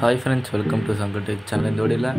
Hi friends welcome to Shankar tech channel இந்த வீடியோவில்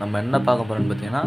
நம்ம என்ன பார்க்க போகிறோம்னு பார்த்தீங்கன்னா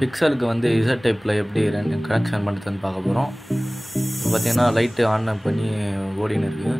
பிக்சலுக்கு வந்து இசட் டைப்பில் எப்படி ரெண்டு கனெக்ஷன் பண்ணுறதுன்னு பார்க்க போகிறோம் இப்போ பார்த்தீங்கன்னா லைட்டு ஆன் பண்ணி ஓடின்னு இருக்குது.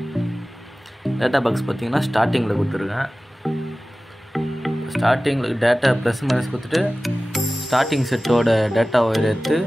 டேட்டா பாக்ஸ் பார்த்தீங்கன்னா ஸ்டார்டிங்கில் கொடுத்துருக்கேன். ஸ்டார்டிங்கில் டேட்டா ப்ளஸ் மைனஸ் கொடுத்துட்டு ஸ்டார்டிங் செட்டோட டேட்டா ஒயர் எடுத்து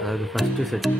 அதாவது ஃபஸ்ட்டு செட்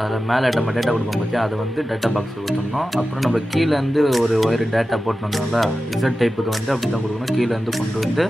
அதில் மேலே நம்ம டேட்டா கொடுப்போம் பார்த்தியா அதை வந்து டேட்டா பாக்ஸில் கொடுத்துடணும். அப்புறம் நம்ம கீழேருந்து ஒரு ஒயர் டேட்டா போட்டு வந்தோம்ல இசட் டைப்புக்கு வந்து அப்படி தான் கொடுக்கணும். கீழேருந்து கொண்டு வந்து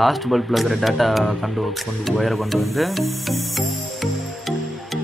லாஸ்ட் பல்பில் இருக்கிற டேட்டா கண்டு கொண்டு ஒயரை கொண்டு வந்து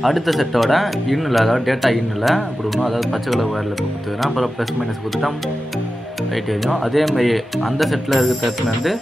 அடுத்த செட்டோட இன்னில் அதாவது டேட்டா இன்னில் கொடுக்கணும். அதாவது பச்சை கலர் ஒயரில் கொடுத்துக்கிறேன் அப்புறம் ப்ளஸ் மைனஸ் கொடுத்துட்டா ரைட் எரியும் அதேமாதிரி அந்த செட்டில் இருக்கிற இடத்துல வந்து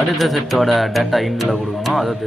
அடுத்த செட்டோட டேட்டா இன்டில் கொடுக்கணும். அதாவது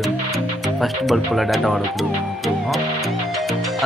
ஃபஸ்ட் பல்பில் டேட்டாவோட கொடுக்கணும் கொடுக்கணும்.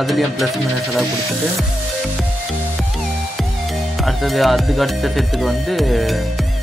அதுலேயும் ப்ளஸ் மைனஸ் எல்லாம் கொடுத்துட்டு அடுத்தது அதுக்கு அடுத்த செட்டுக்கு வந்து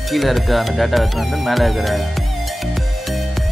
கீழே இருக்க அந்த டேட்டா எடுத்து வந்து மேலே இருக்கிற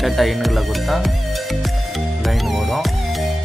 டேட்டா இன்னுகளை கொடுத்தா லைன் ஓடும்.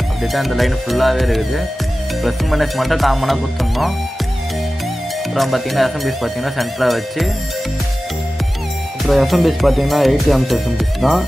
அப்படி தான் இந்த லைன் ஃபுல்லாகவே இருக்குது. ப்ளஸ் மைனஸ் மட்டும் காமனாக கொடுத்துடணும். அப்புறம் பார்த்தீங்கன்னா எஸ்எம்பிஎஸ் பார்த்தீங்கன்னா சென்டராக வச்சு அப்புறம் எஸ்எம்பிஎஸ் பார்த்தீங்கன்னா எயிட்டி எம்ஸ் எஸ்எம்பிஎஸ் தான்.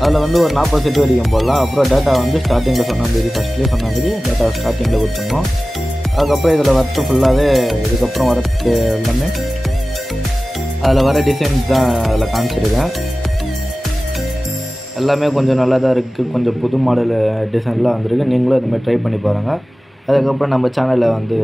அதில் வந்து ஒரு நாற்பது செட்டு வரைக்கும் போடலாம். அப்புறம் டேட்டா வந்து ஸ்டார்டிங்கில் சொன்ன மாரி ஃபஸ்ட்லேயே சொன்ன மாரி டேட்டா ஸ்டார்டிங்கில் கொடுத்துருந்தோம் அதுக்கப்புறம் இதில் வரத்து ஃபுல்லாகவே இதுக்கப்புறம் வரது எல்லாமே அதில் வர டிசைன்ஸ் தான் அதில் காமிச்சிருக்கேன். எல்லாமே கொஞ்சம் நல்லா தான் இருக்குது கொஞ்சம் புது மாடல் டிசைன்லாம் வந்திருக்கு. நீங்களும் இதுமாதிரி ட்ரை பண்ணி பாருங்கள் அதுக்கப்புறம் நம்ம சேனலை வந்து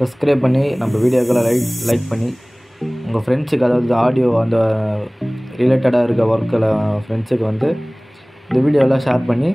சப்ஸ்கிரைப் பண்ணி நம்ம வீடியோக்களை லைக் லைக் பண்ணி உங்கள் ஃப்ரெண்ட்ஸுக்கு அதாவது ஆடியோ அந்த ரிலேட்டடாக இருக்க ஒர்க்கில் ஃப்ரெண்ட்ஸுக்கு வந்து இந்த வீடியோலாம் ஷேர் பண்ணி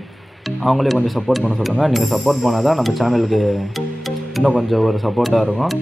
அவங்களே கொஞ்சம் சப்போர்ட் பண்ண சொல்லுங்கள் நீங்கள் சப்போர்ட் பண்ணால் தான் நம்ம சேனலுக்கு இன்னும் கொஞ்சம் ஒரு சப்போர்ட்டாக இருக்கும்.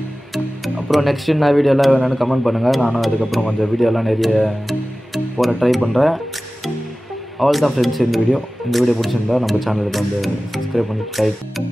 அப்புறம் நெக்ஸ்ட் என்ன வீடியோலாம் வேணும்னு கமெண்ட் பண்ணுங்கள் நானும் அதுக்கப்புறம் கொஞ்சம் வீடியோலாம் நிறைய போட ட்ரை பண்ணுறேன் அவள் தான் ஃப்ரெண்ட்ஸ் இந்த வீடியோ இந்த வீடியோ பிடிச்சிருந்தா நம்ம சேனலுக்கு வந்து சப்ஸ்கிரைப் பண்ணி லைக்